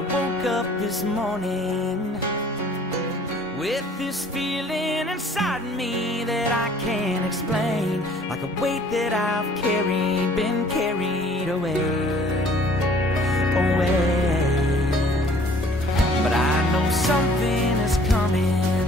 wake up this morning with this feeling inside me that I can't explain, like a weight that I've carried, been carried away, away. But I know something is coming.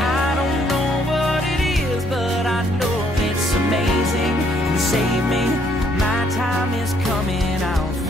I don't know what it is, but I know it's amazing. And save me, my time is coming. I'll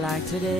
Like today.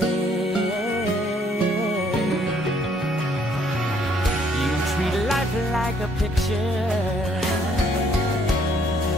You treat life like a picture.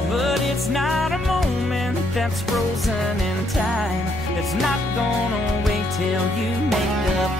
But it's not a moment that's frozen in time. It's not gonna wait till you make up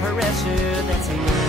pressure that's in